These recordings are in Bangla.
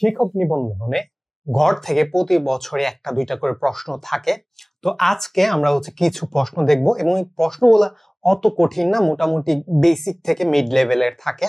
শিক্ষক নিবন্ধনে ঘর থেকে প্রতি বছরে একটা, দুইটা করে প্রশ্ন থাকে। তো আজকে আমরা হচ্ছে কিছু প্রশ্ন দেখব এবং এই প্রশ্নগুলো অত কঠিন না, মোটামুটি বেসিক থেকে মিড লেভেলের থাকে।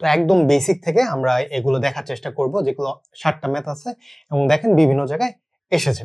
তো একদম বেসিক থেকে আমরা এগুলো দেখার চেষ্টা করব, যেগুলো সাতটা ম্যাথ আছে এবং দেখেন বিভিন্ন জায়গায় এসেছে।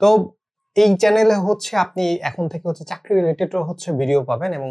তো এই চ্যানেলে হচ্ছে আপনি এখন থেকে হচ্ছে চাকরি রিলেটেড হচ্ছে ভিডিও পাবেন এবং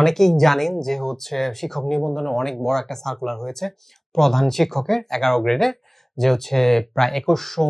অনেকেই জানেন যে হচ্ছে শিক্ষক নিবন্ধনে অনেক বড় একটা সার্কুলার হয়েছে। প্রধান শিক্ষকের এগারো গ্রেডের যে হচ্ছে প্রায় একুশশো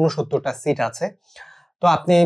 উনসত্তরটা সিট আছে। তো আপনি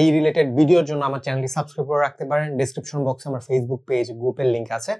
এই রিলেটেড ভিডিওর জন্য আমার চ্যানেলটি সাবস্ক্রাইব করে রাখতে পারেন। ডিসক্রিপশন বক্সে আমার ফেসবুক পেজ গ্রুপের লিংক আছে।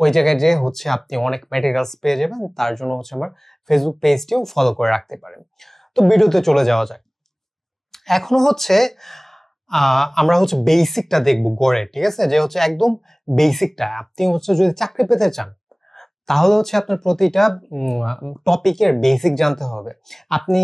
ওই জায়গায় যে হচ্ছে আপনি অনেক ম্যাটেরিয়ালস পেয়ে যাবেন। তার জন্য হচ্ছে আমার ফেসবুক পেজটিও ফলো করে রাখতে পারেন। তো ভিডিওতে চলে যাওয়া যায় এখনও হচ্ছে আমরা হচ্ছে বেসিকটা দেখব গড়ে, ঠিক আছে? যে হচ্ছে একদম বেসিকটা আপনি হচ্ছে যদি চাকরি পেতে চান, তাহলে হচ্ছে আপনার প্রতিটা টপিকের বেসিক জানতে হবে। আপনি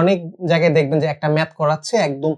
অনেক জায়গায় দেখবেন যে একটা ম্যাথ করাচ্ছে, একদম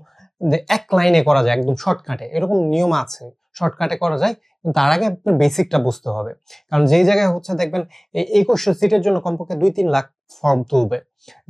এক লাইনে করা যায়, একদম শর্টকাটে এরকম নিয়ম আছে শর্টকাটে করা যায় তার আগে আপনার বেসিকটা বুঝতে হবে। কারণ যেই জায়গায় হচ্ছে দেখবেন, এই একুশশো সিটের জন্য কমপক্ষে দুই তিন লাখ ফর্ম তুলবে।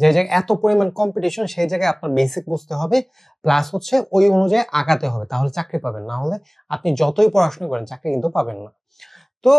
যে জায়গায় এত পরিমাণ কম্পিটিশন সেই জায়গায় আপনার বেসিক বুঝতে হবে প্লাস হচ্ছে ওই অনুযায়ী আগাতে হবে। তাহলে চাকরি পাবেন, না হলে আপনি যতই পড়াশোনা করেন, চাকরি কিন্তু পাবেন না। তো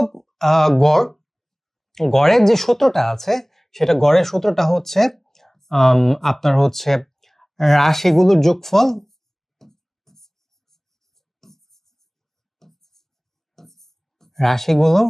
গড়, গড়ের যে সূত্রটা আছে, সেটা গড়ের সূত্রটা হচ্ছে আপনার হচ্ছে রাশিগুলোর যোগফল রাশিগুলো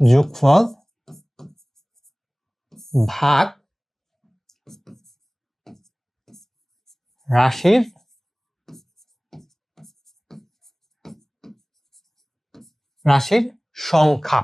যোগফল ভাগ রাশির রাশির সংখ্যা।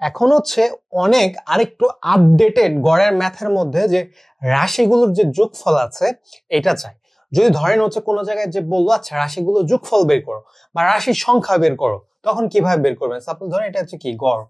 এখন হচ্ছে অনেক আরেকটু আপডেটেড গড়ের ম্যাথের মধ্যে যে রাশিগুলোর যে যোগফল আছে, এটা চাই। যদি ধরেন হচ্ছে কোনো জায়গায় যে বলব আচ্ছা রাশিগুলো যোগফল বের করো বা রাশির সংখ্যা বের করো তখন কীভাবে বের করবেন? সাপোজ ধরেন এটা হচ্ছে কি? গড়।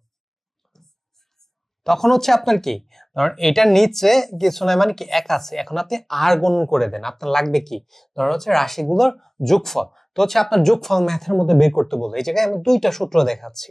তখন হচ্ছে আপনার কি? ধরেন এটার নিচে কিছু নয় মানে কি, এক আছে। এখন আপনি আর গণন করে দেন। আপনার লাগবে কি? ধরেন হচ্ছে রাশিগুলোর যোগফল। তো হচ্ছে আপনার যোগফল ম্যাথের মধ্যে বের করতে বলব এই জায়গায় আমি দুইটা সূত্র দেখাচ্ছি।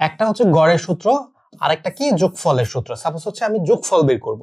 একটা হচ্ছে গড়ের সূত্র আর একটা কি? যোগফলের সূত্র। সাপোজ হচ্ছে আমি যোগফল বের করব।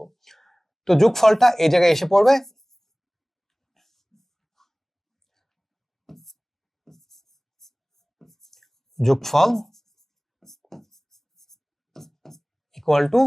তো যোগফলটা এই জায়গায় এসে পড়বে। যোগফল ইকুয়াল টু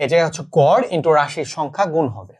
জায়গায় হচ্ছে গড় ইন্টু রাশির সংখ্যা গুণ হবে।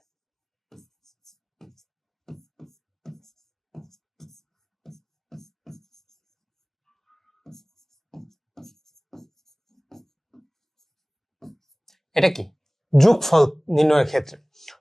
এটা কি? যোগফল নির্ণয়ের ক্ষেত্রে।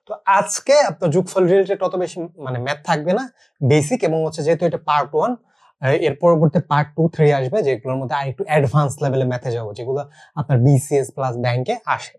তো আজকে আপনার যোগফল রিলেটেড অত বেশি মানে ম্যাথ থাকবে না। বেসিক এবং হচ্ছে যেহেতু এটা পার্ট ওয়ান এর পরবর্তী পার্ট টু থ্রি আসবে, যেগুলোর মধ্যে আর একটু অ্যাডভান্স লেভেলে ম্যাথে যাব, যেগুলো আপনার বিসিএস প্লাস ব্যাংকে আসে।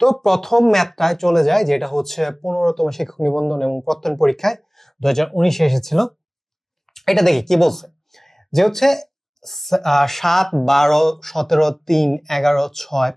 তো প্রথম ম্যাথটায় চলে যায়, যেটা হচ্ছে পনেরোতম শিক্ষক নিবন্ধন এবং প্রত্যয়ন পরীক্ষায় দু হাজার উনিশে এসেছিল। এটা দেখি, কি বলছে? যে হচ্ছে সাত, বারো, সতেরো, তিন, এগারো, ছয়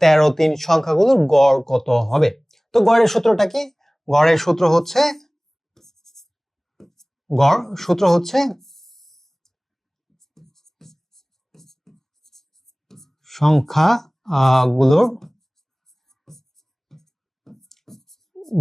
তেরো, তিন, সংখ্যাগুলোর গড় কত হবে? তো গড়ের সূত্রটা কি? গড়ের সূত্র হচ্ছে গড় সূত্র হচ্ছে সংখ্যা গুলোর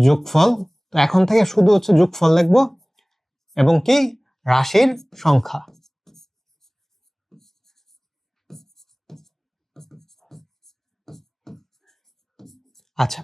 যোগফল। তো এখন থেকে শুধু হচ্ছে যোগফল লিখব এবং কি? রাশির সংখ্যা। আচ্ছা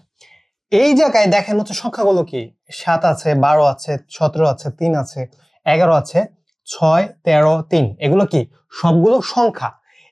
এই জায়গায় দেখেন হচ্ছে সংখ্যাগুলো কি? সাত আছে, বারো আছে, সতেরো আছে, তিন আছে, এগারো আছে, ছয়, তেরো, তিন। এগুলো কি? সবগুলো সংখ্যা।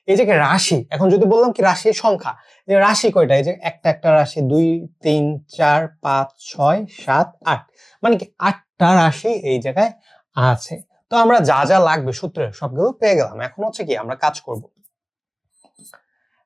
এই জায়গায় রাশি, এখন যদি বললাম কি রাশির সংখ্যা, যে রাশি কয়টা? এই যে একটা একটা রাশি, দুই, তিন, চার, পাঁচ, ছয়, সাত, আট। মানে কি আটটা রাশি এই জায়গায় আছে। তো আমরা যা যা লাগবে সূত্রে সবগুলো পেয়ে গেলাম। এখন হচ্ছে কি আমরা কাজ করব।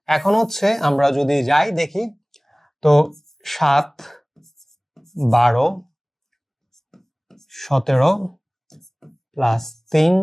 এখন হচ্ছে আমরা যদি যাই দেখি, তো সাত, বারো, সতেরো, প্লাস তিন,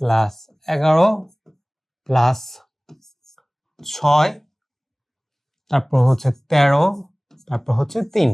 প্লাস এগারো, প্লাস ছয়, তারপর হচ্ছে তেরো, তারপর হচ্ছে তিন।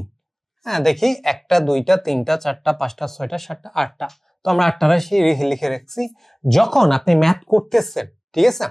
হ্যাঁ দেখি একটা, দুইটা, তিনটা, চারটা, পাঁচটা, ছয়টা, সাতটা, আটটা। তো আমরা আটটা রাশি লিখে রাখছি। যখন আপনি ম্যাথ করতেছেন ঠিক আছে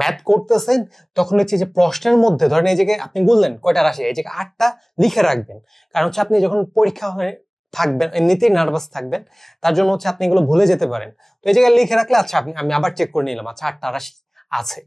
ম্যাথ করতেছেন, তখন হচ্ছে যে প্রশ্নের মধ্যে, ধরেন এই জায়গায় আপনি বললেন কয়টা রাশি? এই জায়গায় আটটা লিখে রাখবেন। কারণ হচ্ছে আপনি যখন পরীক্ষা হয়ে থাকবেন, এমনিতেই নার্ভাস থাকবেন, তার জন্য হচ্ছে আপনি এগুলো ভুলে যেতে পারেন। তো এই জায়গায় লিখে রাখলে আচ্ছা আপনি, আমি আবার চেক করে নিলাম আচ্ছা আটটা রাশি আছে।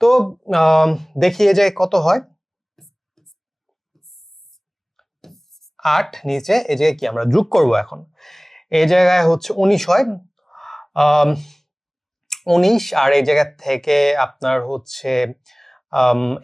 তো দেখি এই জায়গায় কত হয়? আট নিচে, এই জায়গায় কি আমরা যোগ করব এখন? এই জায়গায় হচ্ছে উনিশ হয়। উনিশ, আর এই জায়গা থেকে আপনার হচ্ছে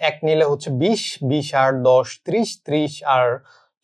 এক নিলে হচ্ছে বিশ বিশ আর দশ ত্রিশ ত্রিশ আর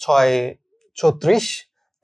ছয় ছত্রিশ,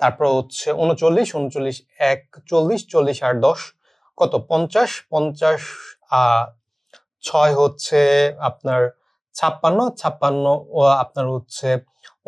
তারপর হচ্ছে উনচল্লিশ উনচল্লিশ এক, চল্লিশ চল্লিশ আর দশ, কত? পঞ্চাশ পঞ্চাশ ছয় হচ্ছে আপনার ছাপ্পান্ন ছাপ্পান্ন আপনার হচ্ছে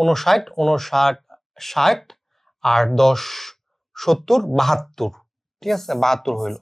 উনষাট উনষাট, ষাট, আর দশ সত্তর, বাহাত্তর, ঠিক আছে? বাহাত্তর হইল।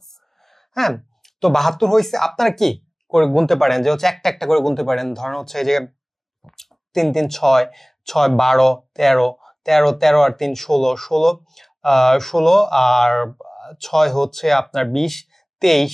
হ্যাঁ? তো বাহাত্তর হয়েছে আপনারা কি করে গুনতে পারেন? যে হচ্ছে একটা একটা করে গুনতে পারেন। ধরেন হচ্ছে যে তিন তিন, ছয় ছয়, বারো, তেরো তেরো তেরো আর তিন, ষোলো ষোলো ষোলো আর ছয় হচ্ছে আপনার বিশ, তেইশ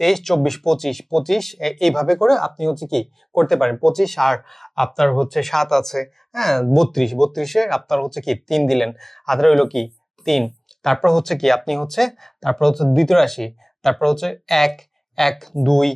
তেইশ, চব্বিশ, পঁচিশ পঁচিশ এইভাবে করে আপনি হচ্ছে কি করতে পারেন। পঁচিশ আর আপনার হচ্ছে সাত আছে হ্যাঁ বত্রিশ, বত্রিশে আপনার হচ্ছে কি তিন দিলেন। হাতে রইল কি? তিন। তারপর হচ্ছে কি? আপনি হচ্ছে, তারপর হচ্ছে দ্বিতীয় রাশি তারপর হচ্ছে এক এক, দুই,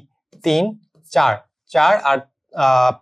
তিন, চার। চার আর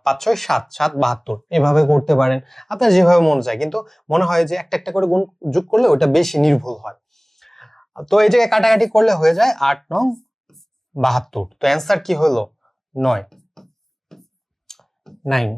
পাঁচ, ছয়, সাত সাত, বাহাত্তর। এভাবে করতে পারেন। আপনার যেভাবে মনে চায়। কিন্তু মনে হয় যে একটা একটা করে গুণ যোগ করলে ওটা বেশি নির্ভুল হয়। তো এই জায়গায় কাটাকাটি করলে হয়ে যায় আট, নং, বাহাত্তর। তো অ্যান্সার কি হলো? নয়। নাইন।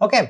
ওকে?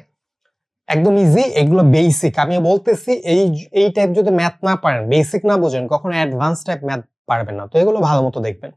একদম ইজি এগুলো বেসিক আমি বলতেছি এই এই টাইপ যদি ম্যাথ না পারেন বেসিক না বুঝেন, কখনো অ্যাডভান্স টাইপ ম্যাথ পারবেন না। তো এগুলো ভালো মতো দেখবেন।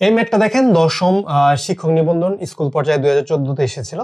এই ম্যাথটা দেখেন, দশম শিক্ষক নিবন্ধন স্কুল পর্যায়ে দুই হাজার চোদ্দতে এসেছিল।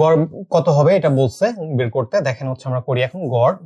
গড় কত হবে এটা বলছে, বের করতে। দেখেন হচ্ছে আমরা করি এখন গড়।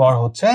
গড় হচ্ছে,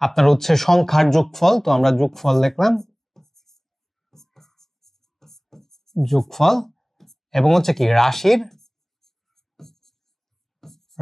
আপনার হচ্ছে সংখ্যার যোগফল, তো আমরা যোগফল লিখলাম যোগফল, এবং হচ্ছে কি, রাশির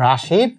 রাশির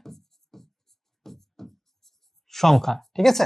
সংখ্যা, ঠিক আছে?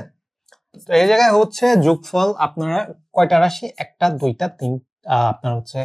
তো এই জায়গায় হচ্ছে যোগফল আপনারা কয়টা রাশি? একটা, দুইটা, তিন আপনার হচ্ছে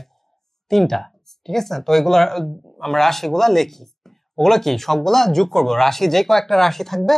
তিনটা, ঠিক আছে? তো এগুলো, আমরা রাশিগুলা লিখি। ওগুলো কি? সবগুলা যোগ করব। রাশি যে কয়েকটা রাশি থাকবে,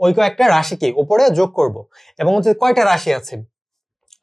ওই কয়েকটা রাশি কি উপরে যোগ করব। এবং হচ্ছে কয়টা রাশি আছে?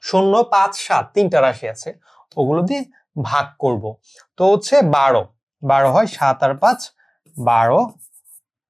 শূন্য, পাঁচ, সাত, তিনটা রাশি আছে, ওগুলো দিয়ে ভাগ করব। তো হচ্ছে বারো। বারো হয় সাত আর পাঁচ, বারো।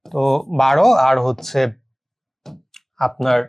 তো বারো আর হচ্ছে আপনার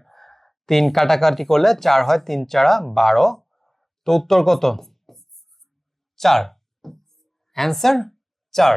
তিন কাটাকাটি করলে চার হয়, তিন চারা বারো। তো উত্তর কত? চার। অ্যান্সার চার।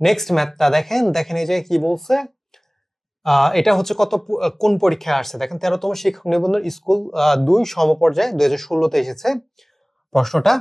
নেক্সট ম্যাথটা দেখেন দেখেন এই যে কি বলছে এটা হচ্ছে কত কোন পরীক্ষায় আসছে? দেখেন তেরোতম শিক্ষক নিবন্ধন স্কুল দুই সমপর্যায়ে দুই হাজার ষোলোতে এসেছে প্রশ্নটা।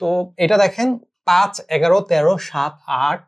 তো এটা দেখেন, পাঁচ, এগারো, তেরো, সাত, আট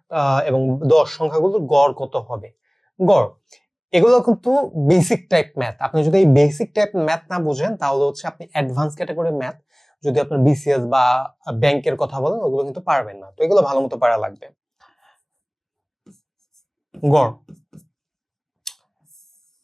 এবং দশ সংখ্যাগুলোর গড় কত হবে? গড়। এগুলো কিন্তু বেসিক টাইপ ম্যাথ আপনি যদি এই বেসিক টাইপ ম্যাথ না বুঝেন, তাহলে হচ্ছে আপনি অ্যাডভান্স ক্যাটাগরি ম্যাথ যদি আপনার বিসিএস বা ব্যাংকের কথা বলেন, ওগুলো কিন্তু পারবেন না। তো এগুলো ভালো মতো পারা লাগবে। গড়।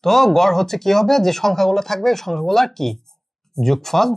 তো গড় হচ্ছে কি হবে? যে সংখ্যাগুলো থাকবে সংখ্যাগুলো সংখ্যাগুলোর কি? যোগফল।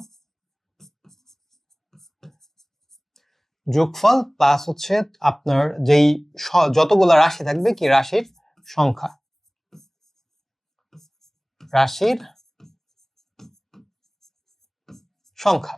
যোগফল প্লাস হচ্ছে আপনার যেই যতগুলা রাশি থাকবে কি? রাশির সংখ্যা। রাশির সংখ্যা।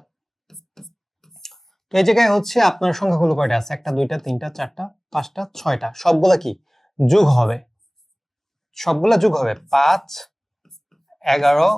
তো এই জায়গায় হচ্ছে আপনার সংখ্যাগুলো কয়টা আছে? একটা, দুইটা, তিনটা, চারটা, পাঁচটা, ছয়টা। সবগুলা কি? যোগ হবে। সবগুলা যোগ হবে। পাঁচ, এগারো,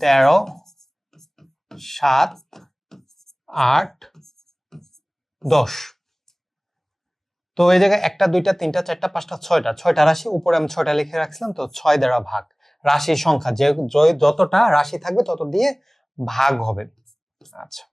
তেরো, সাত, আট, দশ। তো এই জায়গায় একটা, দুইটা, তিনটা, চারটা, পাঁচটা, ছয়টা। ছয়টা রাশি, উপরে আমি ছয়টা লিখে রাখছিলাম, তো ছয় দ্বারা ভাগ। রাশির সংখ্যা, যে যতটা রাশি থাকবে তত দিয়ে ভাগ হবে। আচ্ছা।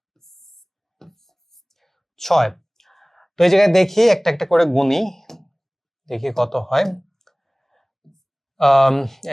ছয়। তো এই জায়গায় দেখি, একটা একটা করে গুনি। দেখি কত হয়।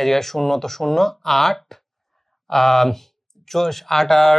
এই জায়গায় শূন্য তো শূন্য, আট। আট আর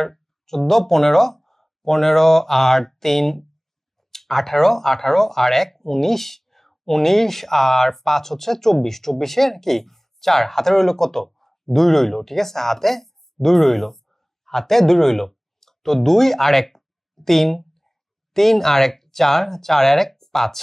চোদ্দ, পনেরো। পনেরো আর তিন আঠারো আঠারো আর এক, উনিশ। উনিশ আর পাঁচ হচ্ছে চব্বিশ। চব্বিশের কি? চার। হাতে রইল কত? দুই রইল, ঠিক আছে? হাতে দুই রইল। হাতে দুই রইল। তো দুই আর এক, তিন। তিন আর এক, চার। চার আর এক, পাঁচ।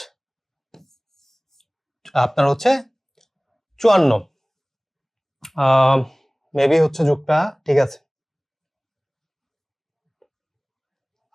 আপনার হচ্ছে চুয়ান্ন। মেবি হচ্ছে যুগটা, ঠিক আছে।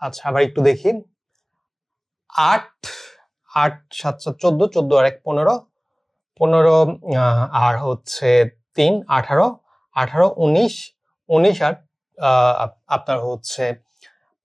আচ্ছা আবার একটু দেখি। আট আট সাত সাত চোদ্দ চোদ্দ আর এক পনেরো। পনেরো আর হচ্ছে তিন, আঠারো। আঠারো, উনিশ উনিশ আর আপনার হচ্ছে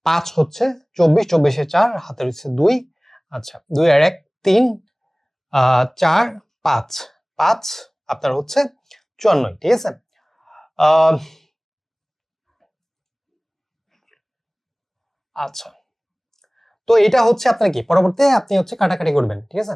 পাঁচ হচ্ছে চব্বিশ, চব্বিশে চার হাতে হচ্ছে দুই। আচ্ছা দুই আর এক, তিন চার, পাঁচ। পাঁচ, আপনার হচ্ছে চুয়ান্নই ঠিক আছে? আচ্ছা। তো এটা হচ্ছে আপনার কি? পরবর্তীতে আপনি হচ্ছে কাটাকাটি করবেন, ঠিক আছে?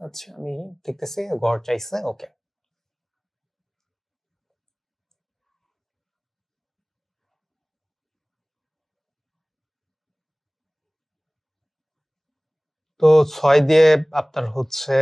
আচ্ছা আমি দেখতেছি গড় চাইছে, ওকে। তো ছয় দিয়ে আপনার হচ্ছে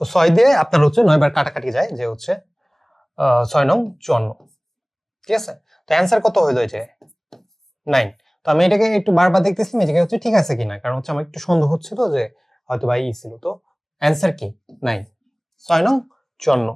তো ছয় দিয়ে আপনার হচ্ছে নয় বার কাটাকাটি যায়, যে হচ্ছে ছয় নং চুয়ান্ন। ঠিক আছে? তো অ্যান্সার কত হয়ে যায় নাইন। তো আমি এটাকে একটু বারবার দেখতেছিলাম এটাকে হচ্ছে ঠিক আছে কিনা? কারণ হচ্ছে আমার একটু সন্দেহ হচ্ছিল যে হয়তো বা ই ছিল। তো অ্যান্সার কি? নাইন। ছয় নং চুয়ান্ন।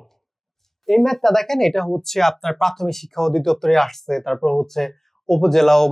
এই ম্যাথটা দেখেন, এটা হচ্ছে আপনার প্রাথমিক শিক্ষা অধিদপ্তরে আসছে, তারপর হচ্ছে উপজেলা ও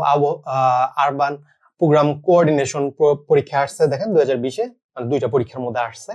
আরবান প্রোগ্রাম কোঅর্ডিনেশন পরীক্ষা আসছে, দেখেন দুই হাজার বিশে মানে দুইটা পরীক্ষার মধ্যে আসছে।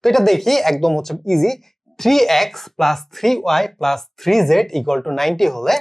তো এটা দেখি একদম হচ্ছে easy three X plus three Y plus three Z equal to ninety হলে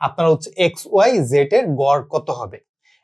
আপনার হচ্ছে এক্স ওয়াই জেড এর গড় কত হবে?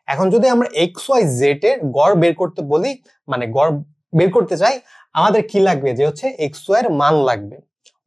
এখন যদি আমরা এক্স ওয়াই জেড এর গড় বের করতে বলি মানে গড় বের করতে চাই, আমাদের কি লাগবে? যে হচ্ছে এক্স ওয়াই এর মান লাগবে।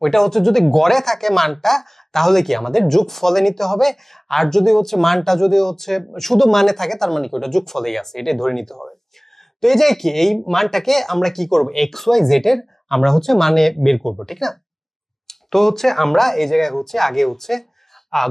ওইটা হচ্ছে যদি গড়ে থাকে মানটা, তাহলে কি আমাদের যোগ ফলে নিতে হবে। আর যদি হচ্ছে মানটা যদি হচ্ছে শুধু মানে থাকে, তার মানে কি? ওটা যোগ ফলেই আছে, এটাই ধরে নিতে হবে। তো এই যে কি, এই মানটাকে আমরা কি করব? এক্স ওয়াই জেড এর আমরা হচ্ছে মানে বের করব, ঠিক না? তো হচ্ছে আমরা এই জায়গায় হচ্ছে আগে হচ্ছে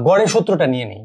গড়ের সূত্রটা নিয়ে নিই,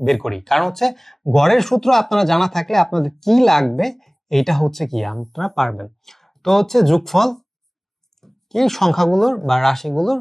বের করি। কারণ হচ্ছে গড়ের সূত্র আপনারা জানা থাকলে আপনাদের কি লাগবে, এইটা হচ্ছে কি আপনারা পারবেন। তো হচ্ছে যোগফল কি? সংখ্যাগুলোর বা রাশিগুলোর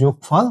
যোগফল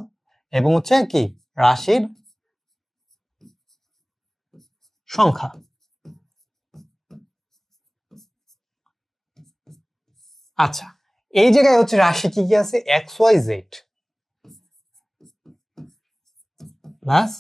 এবং হচ্ছে কি? রাশির সংখ্যা। আচ্ছা এই জায়গায় হচ্ছে রাশি কি কি আছে? X Y Z plus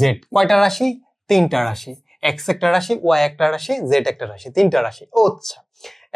Z কয়টা রাশি? তিনটা রাশি। এক্স একটা রাশি ওয়াই একটা রাশি জেড একটা রাশি, তিনটা রাশি। আচ্ছা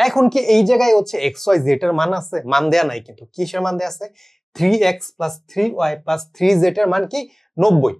এখন কি এই জায়গায় হচ্ছে এক্স ওয়াই জেড এর মান আছে? মান দেয়া নাই কিন্তু। কিসের মান দেয়া আছে? Three X plus three Y plus three Z এর মান কি? নব্বই।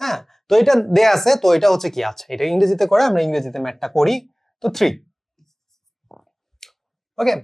হ্যাঁ তো এটা দেয়া আছে, তো এটা হচ্ছে কি? আচ্ছা এটা ইংরেজিতে করে, আমরা ইংরেজিতে ম্যাথটা করি, তো থ্রি ওকে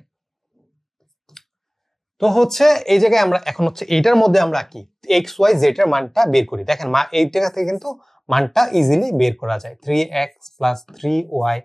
তো হচ্ছে এই জায়গায় আমরা এখন হচ্ছে এইটার মধ্যে আমরা কি? এক্স ওয়াই জেড এর মানটা বের করি। দেখেন মা, এই জায়গা থেকে কিন্তু মানটা ইজিলি বের করা যায়। Three X plus three Y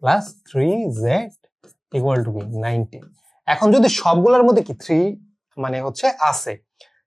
plus three Z equal to কি নাইনটি এখন যদি সবগুলোর মধ্যে কি থ্রি মানে হচ্ছে আছে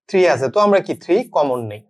থ্রি আছে, তো আমরা কি থ্রি কমন নেই।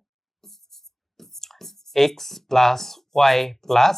X plus Y plus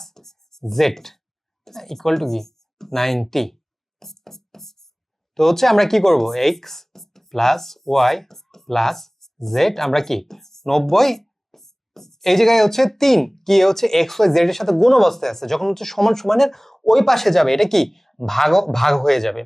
Z equal to কি? নাইনটি তো হচ্ছে আমরা কি করব? X plus Y plus Z আমরা কি? নব্বই। এই জায়গায় হচ্ছে তিন। কি? হচ্ছে এক্স ওয়াই জেড এর সাথে গুণ অবস্থায় আছে। যখন হচ্ছে সমান সমানের ওই পাশে যাবে, এটা কি? ভাগ ভাগ হয়ে যাবে।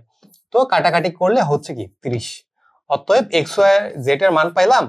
তো কাটাকাটি করলে হচ্ছে কি? ত্রিশ। অতএব এক্স ওয়াই জেড এর মান পাইলাম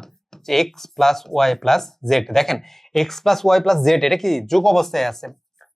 যে X plus Y plus Z দেখেন X plus Y plus Z এটা কি? যোগ অবস্থায় আছে।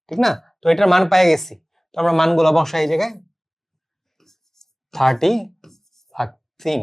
ঠিক না? তো এটার মান পাই গেছি। তো আমরা মানগুলো বসাই এই জায়গায়। থার্টি ভাগ তিন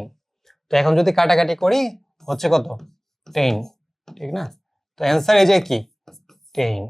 তো এখন যদি কাটাকাটি করি, হচ্ছে কত? টেন, ঠিক না? তো অ্যান্সার এই যে কি? টেন।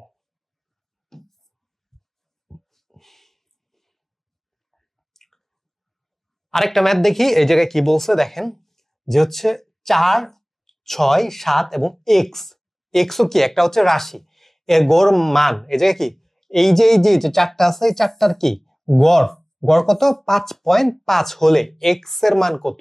আরেকটা ম্যাথ দেখি, এই জায়গায় কি বলছে দেখেন? যে হচ্ছে চার, ছয়, সাত এবং এক্স এক্সও কি? একটা হচ্ছে রাশি। এর গড় মান, এই জায়গায় কি? এই যে এই যে চারটা আছে, এই চারটার কি? গড়। গড় কত? পাঁচ পয়েন্ট পাঁচ হলে এক্সের মান কত?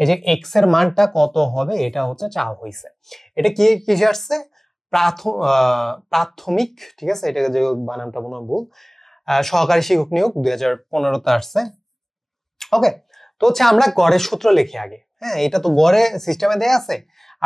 এই যে এক্সের মানটা কত হবে? এটা হচ্ছে চাওয়া হয়েছে এটা কি কিসে আসছে? প্রাথমিক, ঠিক আছে? এটা যে বানানটা মনে ভুল। সহকারী শিক্ষক নিয়োগ দুই হাজার পনেরোতে আসছে। ওকে, তো হচ্ছে আমরা গড়ের সূত্র লিখি আগে। হ্যাঁ এটা তো গড়ে সিস্টেমে দেয়া আছে।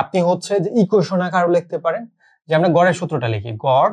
আপনি হচ্ছে যে ইকুয়েশন আকারও লিখতে পারেন। যে আমরা গড়ের সূত্রটা লিখি। গড়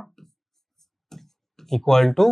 ইকুয়াল টু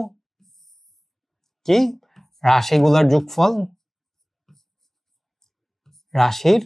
কি? রাশিগুলোর যোগফল রাশির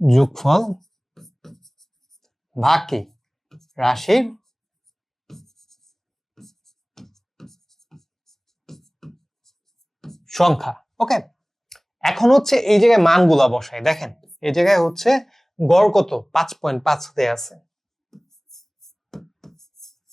যোগফল ভাগ কি রাশির সংখ্যা। ওকে এখন হচ্ছে এই জায়গায় মানগুলা বসাই। দেখেন, এই জায়গায় হচ্ছে গড় কত? পাঁচ পয়েন্ট পাঁচ দেয়া আছে।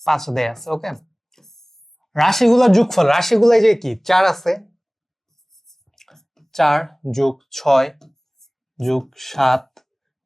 পাঁচ দেয়া আছে ওকে রাশিগুলোর যোগফল রাশিগুলো এই যে কি? চার আছে। চার যোগ ছয় যোগ সাত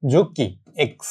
যোগ কি? এক্স।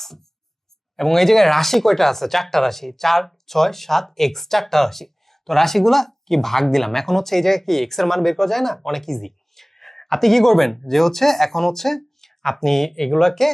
এবং এই জায়গায় রাশি কয়টা আছে? চারটা রাশি। চার, ছয়, সাত, এক্স, চারটা রাশি। তো রাশিগুলা কি ভাগ দিলাম? এখন হচ্ছে এই জায়গায় কি এক্সের মান বের করা যায় না? অনেক ইজি আপনি কি করবেন? যে হচ্ছে এখন হচ্ছে আপনি এগুলাকে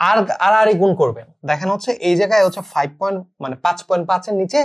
আর আর আর গুণ করবেন। দেখেন হচ্ছে এই জায়গায় হচ্ছে ফাইভ পয়েন্ট মানে পাঁচ পয়েন্ট পাঁচের নিচে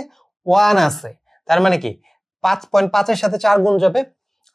ওয়ান আছে। তার মানে কি? পাঁচ পয়েন্ট পাঁচের সাথে চার গুণ যাবে।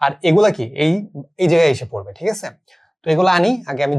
আর এগুলা কি? এই এই জায়গায় এসে পড়বে, ঠিক আছে? তো এগুলো আনি, আগে আমি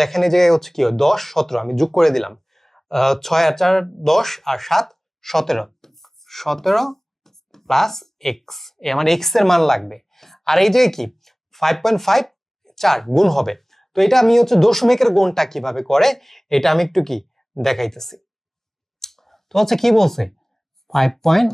দেখেন এই জায়গায় হচ্ছে কি দশ, সতেরো, আমি যোগ করে দিলাম। ছয় আর চার, দশ আর সাত, সতেরো। সতেরো প্লাস এক্স আমার এক্সের মান লাগবে। আর এই জায়গায় কি? ফাইভ পয়েন্ট ফাইভ চার গুণ হবে। তো এটা আমি হচ্ছে দশমিকের গুণটা কীভাবে করে? এটা আমি একটু কি দেখাইতেছি। তো হচ্ছে কি বলছে? ফাইভ পয়েন্ট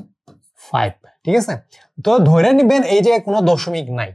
ঠিক আছে? তো ধরে নিবেন এই যে কোনো দশমিক নাই।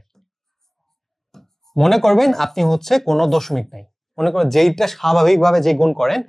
মনে করবেন আপনি হচ্ছে কোনো দশমিক নাই। মনে করেন যেইটা স্বাভাবিকভাবে যে গুণ করেন,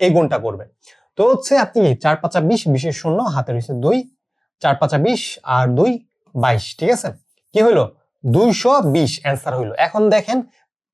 এই গুণটা করবেন। তো হচ্ছে আপনি চার পাঁচা বিশ, বিশের শূন্য, হাতের হচ্ছে দুই, চার পাঁচা বিশ আর দুই বাইশ, ঠিক আছে? কি হইল? দুইশো বিশ অ্যান্সার হইল। এখন দেখেন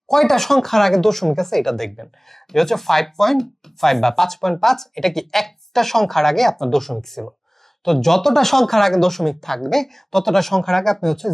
কয়টা সংখ্যার আগে দশমিক আছে এটা দেখবেন। এটা হচ্ছে ফাইভ পয়েন্ট ফাইভ বা পাঁচ পয়েন্ট পাঁচ, এটা কি একটা সংখ্যার আগে আপনার দশমিক ছিল? তো যতটা সংখ্যার আগে দশমিক থাকবে, ততটা সংখ্যার আগে আপনি হচ্ছে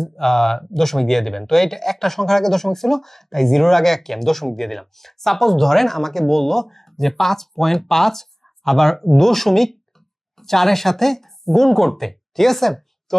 দশমিক দিয়ে দিবেন। তো এটা একটা সংখ্যার আগে দশমিক ছিল, তাই জিরোর আগে কি? আমি দশমিক দিয়ে দিলাম। সাপোজ ধরেন আমাকে বলল যে পাঁচ পয়েন্ট পাঁচ আবার দশমিক চারের সাথে গুণ করতে, ঠিক আছে? তো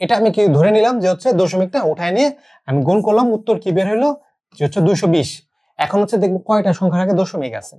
এটা আমি কি ধরে নিলাম যে হচ্ছে দশমিকটা উঠায় নিয়ে আমি গুণ করলাম, উত্তর কি বের হলো? যে হচ্ছে দুশো বিশ। এখন হচ্ছে দেখব কয়টা সংখ্যার আগে দশমিক আছে?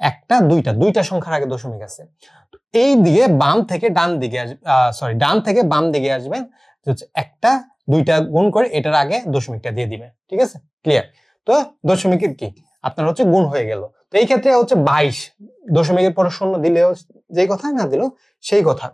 একটা, দুইটা দুইটা সংখ্যার আগে দশমিক আছে। এই দিকে বাম থেকে ডান দিকে সরি ডান থেকে বাম দিকে আসবেন হচ্ছে একটা, দুইটা গুণ করে এটার আগে দশমিকটা দিয়ে দিবেন, ঠিক আছে? ক্লিয়ার তো দশমিকের কি? আপনার হচ্ছে গুণ হয়ে গেল। তো এই ক্ষেত্রে হচ্ছে বাইশ, দশমিকের পরে শূন্য দিলেও যেই কথা না দিলেও সেই কথা।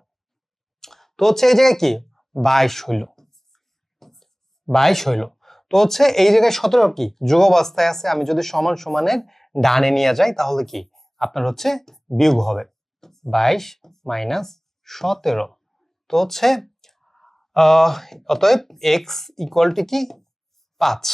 তো হচ্ছে এই জায়গায় কি? বাইশ হইল। বাইশ হইল। তো হচ্ছে এই জায়গায় সতেরো কি? যোগ অবস্থায় আছে, আমি যদি সমান সমানের ডানে নিয়ে যাই, তাহলে কি? আপনার হচ্ছে বিয়োগ হবে। বাইশ মাইনাস সতেরো। তো হচ্ছে অতএব এক্স ইকুয়াল টু কি? পাঁচ।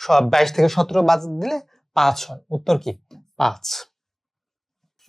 সব বাইশ থেকে সতেরো বাদ দিলে পাঁচ হয়। উত্তর কি? পাঁচ।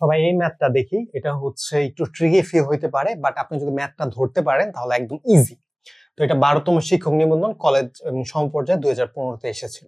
সবাই এই ম্যাথটা দেখি। এটা হচ্ছে একটু ট্রিকি ফি হইতে পারে বাট আপনি যদি ম্যাথটা ধরতে পারেন, তাহলে একদম ইজি তো এটা বারোতম শিক্ষক নিবন্ধন কলেজ এবং সমপর্যায়ে দুই হাজার পনেরোতে এসেছিল।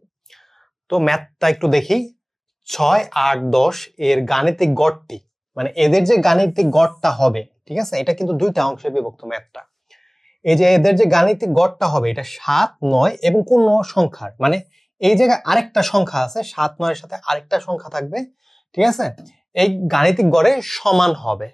তো ম্যাথটা একটু দেখি। ছয়, আট, দশ এর গাণিতিক গড়টি মানে এদের যে গাণিতিক গড়টা হবে, ঠিক আছে? এটা কিন্তু দুইটা অংশে বিভক্ত ম্যাথটা এই যে এদের যে গাণিতিক গড়টা হবে, এটা সাত, নয় এবং কোন সংখ্যার মানে এই জায়গায় আরেকটা সংখ্যা আছে, সাত, নয়ের সাথে আরেকটা সংখ্যা থাকবে, ঠিক আছে? এই গাণিতিক গড়ে সমান হবে।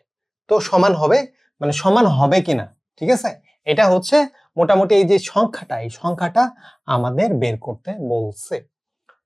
তো সমান হবে মানে সমান হবে কিনা, ঠিক আছে? এটা হচ্ছে মোটামুটি এই যে সংখ্যাটা, এই সংখ্যাটা আমাদের বের করতে বলছে।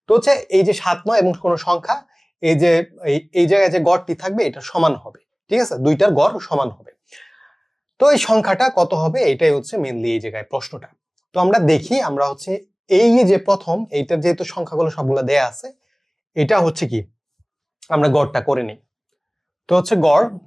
তো হচ্ছে এই যে সাত, নয় এবং কোনো সংখ্যা, এই যে, এই- জায়গায় যে গড়টি থাকবে এটা সমান হবে, ঠিক আছে? দুইটার গড় সমান হবে। তো এই সংখ্যাটা কত হবে? এটাই হচ্ছে মেনলি এই জায়গায় প্রশ্নটা। তো আমরা দেখি, আমরা হচ্ছে এই যে প্রথম, এইটার যেহেতু সংখ্যাগুলো সবগুলো দেয়া আছে, এটা হচ্ছে কি? আমরা গড়টা করে নিই। তো হচ্ছে গড়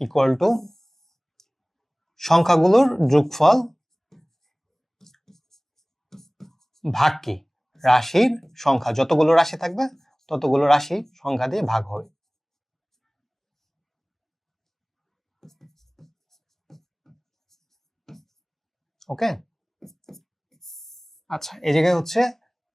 ইকুয়াল টু সংখ্যাগুলোর যোগফল ভাগ কি? রাশির সংখ্যা। যতগুলো রাশি থাকবে, ততগুলো রাশি সংখ্যা দিয়ে ভাগ হবে। ওকে? আচ্ছা এই জায়গায় হচ্ছে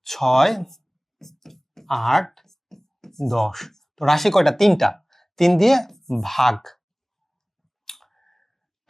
ছয়, আট, দশ। তো রাশি কয়টা? তিনটা। তিন দিয়ে ভাগ।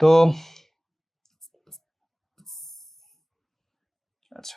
তো আচ্ছা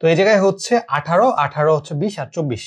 তো এই জায়গায় হচ্ছে আঠারো আঠারো হচ্ছে বিশ আর চব্বিশ।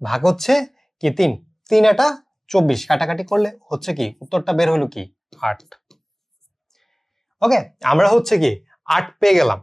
ভাগ হচ্ছে কি তিন? তিন এটা চব্বিশ। কাটাকাটি করলে হচ্ছে কি? উত্তরটা বের হলো কি? আট। ওকে, আমরা হচ্ছে কি? আট পেয়ে গেলাম।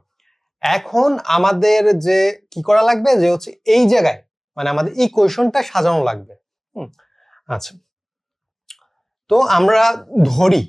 এখন আমাদের যে কি করা লাগবে? যে হচ্ছে এই জায়গায় মানে আমাদের এই কোয়েশনটা সাজানো লাগবে। আচ্ছা। তো আমরা ধরি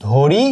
ধরি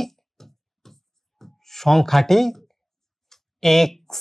সংখ্যাটি এক্স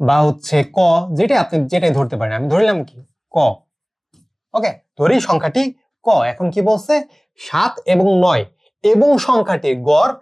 বা হচ্ছে ক যেটাই আপনি, যেটাই ধরতে পারেন। আমি ধরলাম কি? ক। ওকে, ধরি সংখ্যাটি ক। এখন কি বলছে? সাত এবং নয়। এবং সংখ্যাটির গড়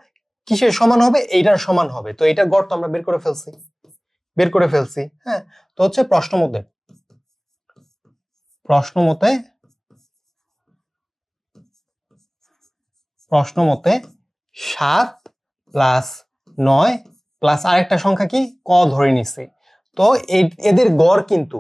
কিসের সমান হবে? এইটার সমান হবে। তো এটার গড় তো আমরা বের করে ফেলছি। বের করে ফেলছি হ্যাঁ? তো হচ্ছে প্রশ্ন মতে প্রশ্ন মতে প্রশ্ন মতে সাত প্লাস নয় প্লাস আরেকটা সংখ্যা কি? ক ধরে নিছি। তো এদের গড় কিন্তু,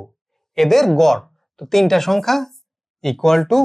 এদের গড়। তো তিনটা সংখ্যা ইকুয়াল টু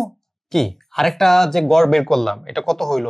কি? আরেকটা যে গড় বের করলাম, এটা কত হইল?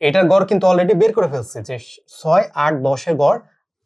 এটার গড় কিন্তু অলরেডি বের করে ফেলছি যে ছয়, আট, দশের গড়,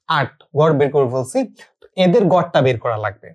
আট গড় বের করে ফেলছি। তো এদের গড়টা বের করা লাগবে।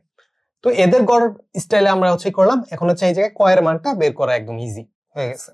তো এদের গড় স্টাইলে আমরা হচ্ছে করলাম? এখন হচ্ছে এই জায়গায় কয়ের মানটা বের করা একদম ইজি হয়ে গেছে।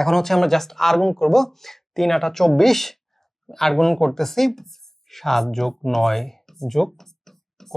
এখন হচ্ছে আমরা জাস্ট আর গুণ করব। তিন আটা চব্বিশ আর গুণ করতেছি সাত যোগ নয় যোগ ক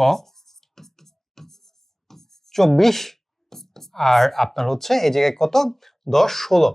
চব্বিশ, আর আপনার হচ্ছে এই জায়গায় কত? দশ, ষোলো।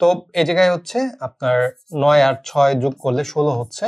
তো এই জায়গায় হচ্ছে আপনার নয় আর ছয় যোগ করলে ষোলো হচ্ছে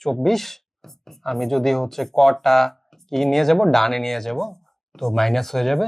চব্বিশ। আমি যদি হচ্ছে কটা কি নিয়ে যাব? ডানে নিয়ে যাব। তো মাইনাস হয়ে যাবে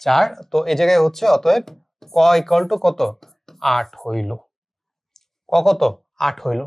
চার, তো এই জায়গায় হচ্ছে অতএব ক ইকাল টু কত? আট হইল। ক কত? আট হইল।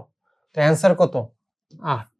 তো অ্যান্সার কত? আট।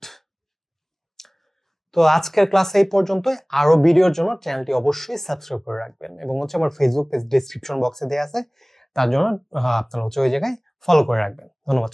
তো আজকের ক্লাস এই পর্যন্তই। আরও ভিডিওর জন্য চ্যানেলটি অবশ্যই সাবস্ক্রাইব করে রাখবেন এবং হচ্ছে আমার ফেসবুক পেজ ডিসক্রিপশন বক্সে দেওয়া আছে। তার জন্য আপনারা হচ্ছে ওই জায়গায় ফলো করে রাখবেন। ধন্যবাদ।